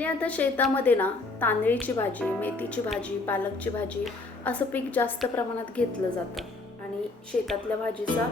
आपल्या आता शेतामध्ये ना तांदळीची भाजी मेथीची भाजी पालकची भाजी असं पीक जास्त प्रमाणात घेतलं जातं. आणि शेतातल्या भाजीचा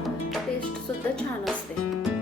टेस्टसुद्धा छान असते.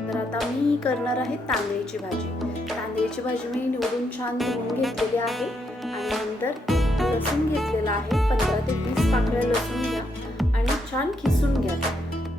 तर आता मी करणार आहे तांदळीची भाजी. तांदळीची भाजी मी निवडून छान धुवून घेतलेली आहे. आणि नंतर लसूण घेतलेला आहे. पंधरा ते वीस पाकळ्या लसूण घ्या आणि छान खिसून घ्या.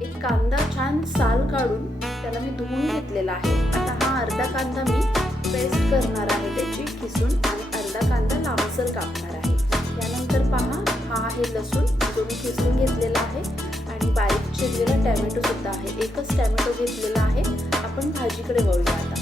एक कांदा छान साल काढून त्याला मी धुवून घेतलेला आहे. आता हा अर्धा कांदा मी पेस्ट करणार आहे त्याची किसून आणि अर्धा कांदा लांबसर कापणार आहे. त्यानंतर पहा हा आहे लसूण जो मी किसून घेतलेला आहे आणि बारीक चिरलेला टॅमॅटो सुद्धा आहे. एकच टॅमॅटो घेतलेला आहे. आपण भाजीकडे वळूया आता.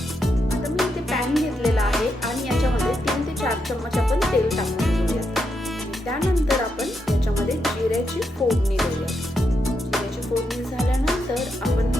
आता मी इथे पॅन घेतलेला आहे आणि याच्यामध्ये तीन ते चार चम्मच आपण तेल टाकून घेऊया. त्यानंतर आपण याच्यामध्ये जिऱ्याची फोडणी देऊया. जिऱ्याची फोडणी झाल्यानंतर आपण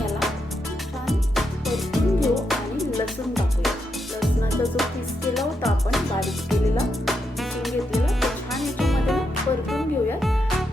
लसणाचा जो पीस केला होता आपण बारीक केलेला किसून घेतलेला तो छान याच्यामध्ये परतून घेऊया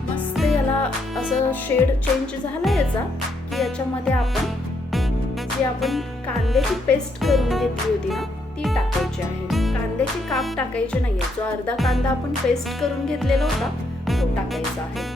मस्त याला असं शेड चेंज झाला याचा की याच्यामध्ये आपण जी आपण कांद्याची पेस्ट करून घेतली होती ना ती टाकायची आहे. कांद्याची काप टाकायचे नाही आहे जो अर्धा कांदा आपण पेस्ट करून घेतलेला होता तो टाकायचा आहे.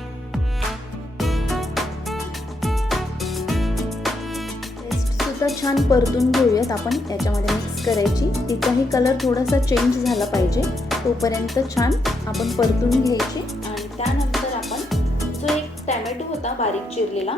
पेस्ट छान परतून घेऊयात आपण. याच्यामध्ये मिक्स करायची. तिचाही कलर थोडासा चेंज झाला पाहिजे. तोपर्यंत छान आपण परतून घ्यायची. आणि त्यानंतर आपण जो एक टॅमॅटो होता बारीक चिरलेला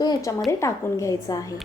तो याच्यामध्ये टाकून घ्यायचा आहे.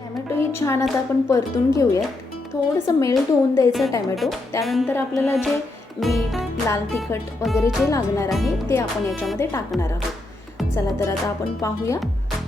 टॅमॅटोही छान आता आपण परतून घेऊयात. थोडंसं मेल्ट होऊन द्यायचं टॅमॅटो. त्यानंतर आपल्याला जे मी लाल तिखट वगैरे जे लागणार आहे ते आपण याच्यामध्ये टाकणार आहोत. चला तर आता आपण पाहूया.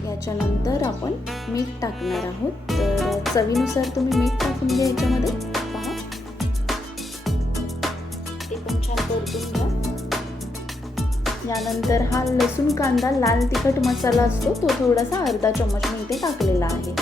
याच्यानंतर आपण मीठ टाकणार आहोत. तर चवीनुसार तुम्ही मीठ टाकून घ्या याच्यामध्ये. पहा. ते पण छान परतून घ्या. यानंतर हा लसूण कांदा लाल तिखट मसाला असतो तो थोडासा अर्धा चम्मच मी इथे टाकलेला आहे.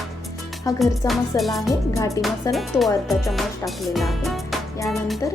हा घरचा मसाला आहे घाटी मसाला तो अर्धा चम्मच टाकलेला आहे. यानंतर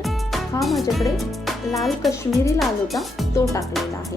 हा माझ्याकडे लाल कश्मीरी लाल होता तो टाकलेला आहे.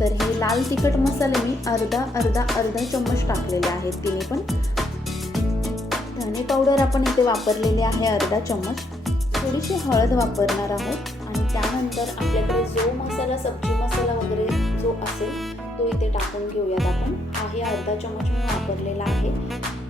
तर हे लाल तिखट मसाले मी अर्धा अर्धा अर्धा चम्मच टाकलेले आहेत तिने पण. धने पावडर आपण इथे वापरलेली आहे अर्धा चम्मच. थोडीशी हळद वापरणार आहोत आणि त्यानंतर आपल्याकडे जो मसाला सब्जी मसाला वगैरे जो असेल तो इथे टाकून घेऊयात आपण. आहे अर्धा चम्मच मी वापरलेला आहे.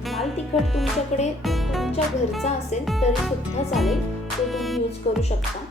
लाल तिखट तुमच्याकडे तुमच्या घरचा असेल तरी सुद्धा चालेल. तो तुम्ही यूज करू शकता.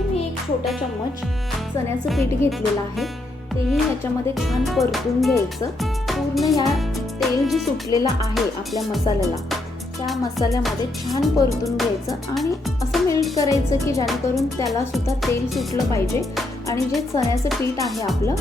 इथे मी एक छोटा चम्मच चण्याचं पीठ घेतलेलं आहे. तेही ह्याच्यामध्ये छान परतून घ्यायचं. पूर्ण ह्या तेल जे सुटलेलं आहे आपल्या मसाल्याला त्या मसाल्यामध्ये छान परतून घ्यायचं आणि असं मेल्ट करायचं की जेणेकरून त्यालासुद्धा तेल सुटलं पाहिजे आणि जे चण्याचं पीठ आहे आपलं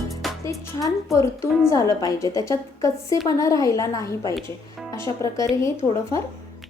ते छान परतून झालं पाहिजे. त्याच्यात कच्चेपणा राहिला नाही पाहिजे. अशा प्रकारे हे थोडंफार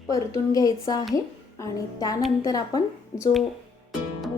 परतून घ्यायचं आहे आणि त्यानंतर आपण जो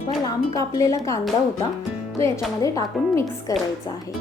उभा लांब कापलेला कांदा होता तो याच्यामध्ये टाकून मिक्स करायचा आहे.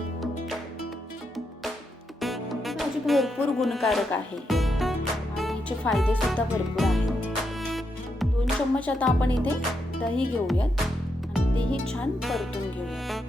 भाजी भरपूर गुणकारक आहे. आणि फायदे सुद्धा भरपूर आहेत. दोन चम्मच आता आपण इथे दही घेऊयात. आणि तेही छान परतून घेऊयात.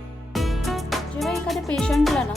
जेव्हा एखाद्या पेशंटला ना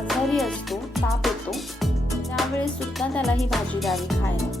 आजारी असतो ताप येतो त्यावेळेस सुद्धा त्याला ही भाजी द्यावी खायला.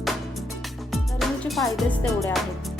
तर हिचे फायदेच तेवढे आहेत.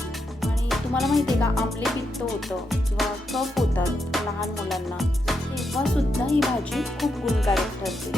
तुम्हाला माहिती आहे का आमले पित्त होतं किंवा कफ होतात लहान मुलांना तेव्हा सुद्धा ही भाजी खूप गुणकारक ठरते.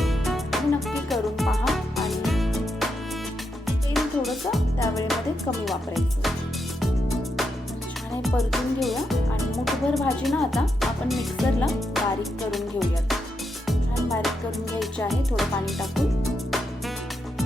नक्की करून पहा आणि तेल थोडंसं त्यावेळेमध्ये कमी वापरायचं. छान परतून घेऊया. आणि मुठभर भाजी ना आता आपण मिक्सरला बारीक करून घेऊयात. छान बारीक करून घ्यायची आहे थोडं पाणी टाकून.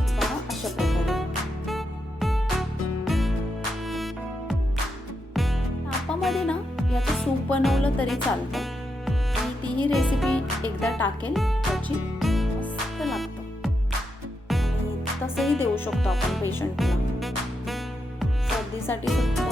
पहा अशा प्रकारे. बनवलं तरी चालतं. मी तीही रेसिपी एकदा टाकेल त्याची मस्त लागतं. आणि तसंही देऊ शकतो आपण पेशंटला सर्दीसाठी सुद्धा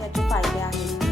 याचे फायदे आहेत.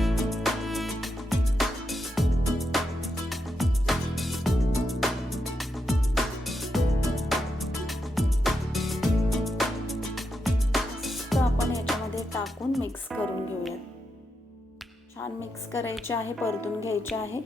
छान मिक्स करायचे आहे परतून घ्यायचे आहे.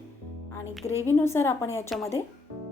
आणि ग्रेव्हीनुसार आपण याच्यामध्ये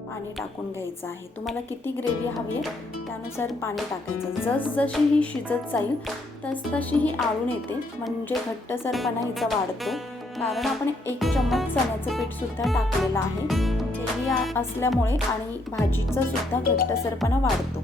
पाणी टाकून घ्यायचं आहे. तुम्हाला किती ग्रेव्ही हवी आहे त्यानुसार पाणी टाकायचं. जसजशी ही शिजत जाईल तस तशी ही आळून येते. म्हणजे घट्टसरपणा हिचा वाढतो. कारण आपण एक चम्मच चण्याचं पीठसुद्धा टाकलेलं आहे. तेही असल्यामुळे आणि भाजीचा सुद्धा घट्टसरपणा वाढतो.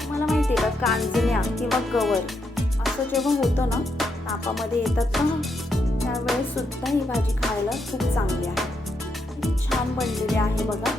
तुम्हाला माहिती आहे का कांजण्या किंवा गवर असं जेव्हा होतं ना तापामध्ये येतात ना त्यावेळेससुद्धा ही भाजी खायला खूप चांगली आहे. छान बनलेली आहे बघा.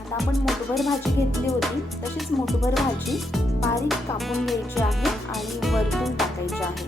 आता आपण मुठभर भाजी घेतली होती तशीच मुठभर भाजी बारीक कापून घ्यायची आहे आणि वरतून टाकायची आहे.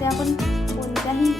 ते आपण कोणत्याही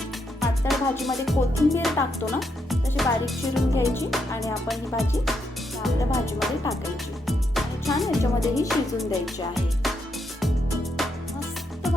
पातळ भाजीमध्ये कोथिंबीर टाकतो ना तशी बारीक चिरून घ्यायची आणि आपण ही भाजी आपल्या भाजीमध्ये टाकायची. आणि छान याच्यामध्ये ही शिजून द्यायची आहे.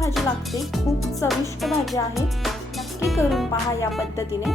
भाजी लागते. खूप चविष्ट भाजी आहे. नक्की करून पहा या पद्धतीने.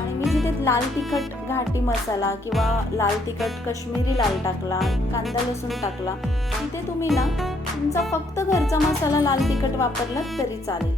आणि मी जिथे लाल तिखट घाटी मसाला किंवा लाल तिखट कश्मीरी लाल टाकला कांदा लसूण टाकला तिथे तुम्ही ना तुमचा फक्त घरचा मसाला लाल तिखट वापरला तरी चालेल.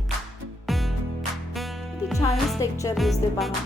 ती छानच टेक्चर दिसते पहा.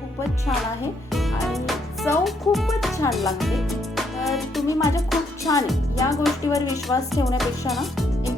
खूपच छान आहे. आणि चव खूपच छान लागते. तर तुम्ही माझ्या खूप छान या गोष्टीवर विश्वास ठेवण्यापेक्षा ना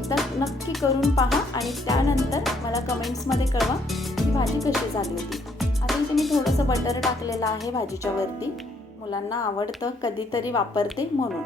एकदा नक्की करून पहा आणि त्यानंतर मला कमेंट्समध्ये कळवा की भाजी कशी झाली होती. आता इथे मी थोडंसं बटर टाकलेलं आहे भाजीच्या वरती. मुलांना आवडतं कधीतरी वापरते म्हणून.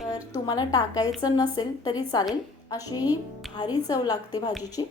तर तुम्हाला टाकायचं नसेल तरी चालेल. अशी ही भारी चव लागते भाजीची.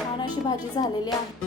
छान अशी भाजी झालेली आहे.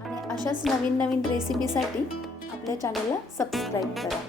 आणि अशाच नवीन नवीन रेसिपीसाठी आपल्या चॅनलला सबस्क्राईब करा.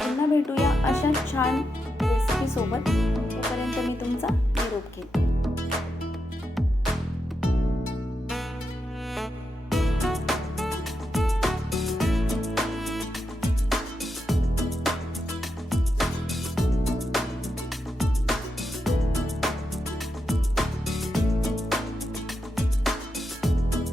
पुन्हा भेटूया अशा छान रेसिपीसोबत. तोपर्यंत मी तुमचा निरोप घेते.